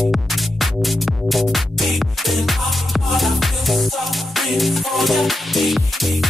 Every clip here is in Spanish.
Deep in my heart, I feel sorry for you.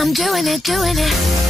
I'm doing it, doing it.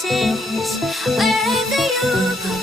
places wherever you go.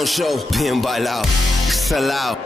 Show show, bien bailado, salao.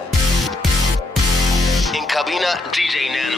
En cabina, DJ Nano.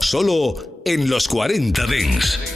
Solo en los 40 Dents.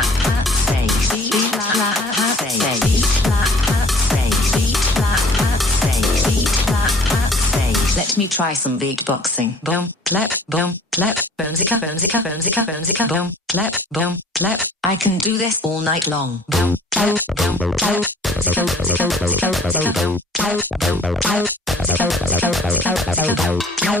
Let me try some beatboxing. Boom, clap, boom, clap, boomzika, boomzika, boomzika, boomzika, boom, clap, boom, clap. I can do this all night long. Boom, clap, boom, clap. boomzika, boomzika, boomzika, boomzika, boom, clap, boom, clap. boomzika, boomzika, boomzika, boomzika, boom, clap,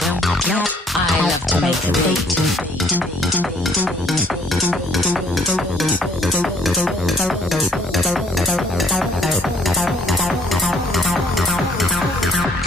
boom, clap. I love to make a beat.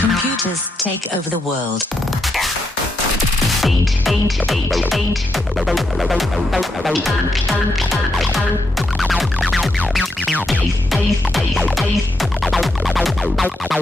Computers take over the world.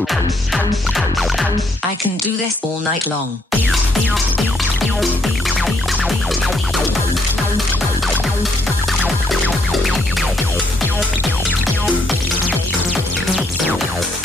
Hands, hands, hands, hands. I can do this all night long.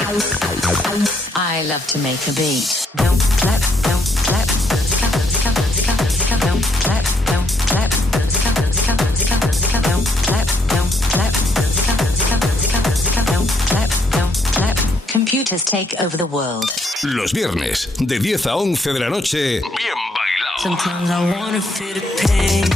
I love to make a beat. Don't clap, don't clap, boomzika, boomzika, boomzika, boomzika, don't clap, don't clap, boomzika, boomzika, boomzika, boomzika, don't clap, don't clap, boomzika, boomzika, boomzika, boomzika, don't clap, don't clap. Computers take over the world. Los viernes, de 10 a 11 de la noche, bien bailado. Sometimes I wanna feel the pain.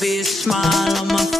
Be a smile on my face.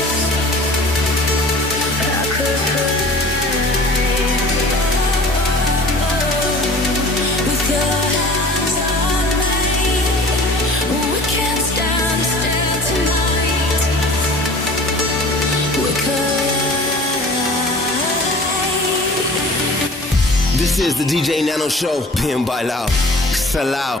no show, bien bailado, salado.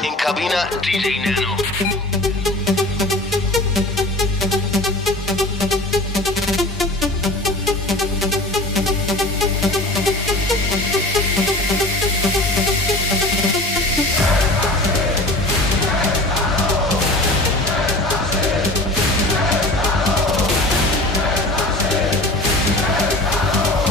En cabina, DJ Nano.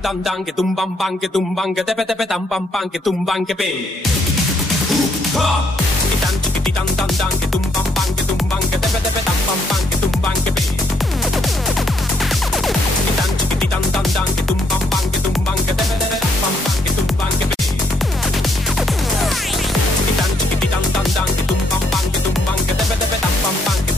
dam dam dam que tumban pan que tumban que tepe tepe tam pam pam que tumban que pe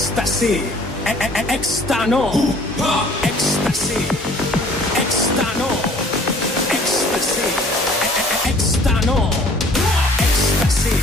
Éxtasy. E- e- e- Extano. Éxtasy. Extano. Éxtasy. Extano. Éxtasy.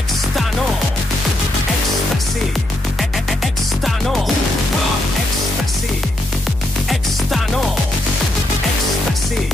Extano. Éxtasy. Extano. Éxtasy. Extano. Éxtasy.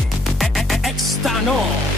Extano.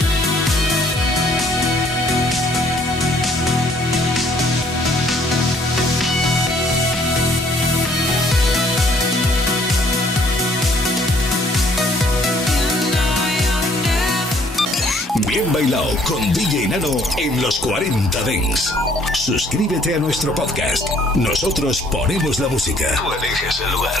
los 40 Dents. Suscríbete a nuestro podcast. Nosotros ponemos la música. Tú eliges el lugar.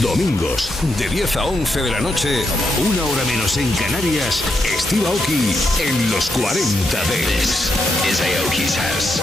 Domingos, de 10 a 11 de la noche, una hora menos en Canarias, Steve Aoki en los 40 Dents. is Aoki's house.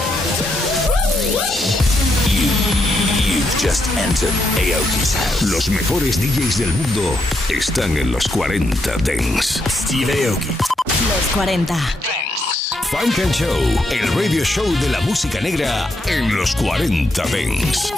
You, you've just entered Aoki's house. Los mejores DJs del mundo están en los 40 Dents. Steve Aoki. Los 40. Funk and Show, el radio show de la música negra en los 40 Dents.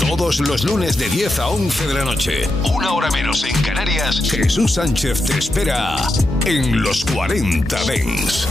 Todos los lunes de 10 a 11 de la noche, una hora menos en Canarias, Jesús Sánchez te espera en los 40 Dens.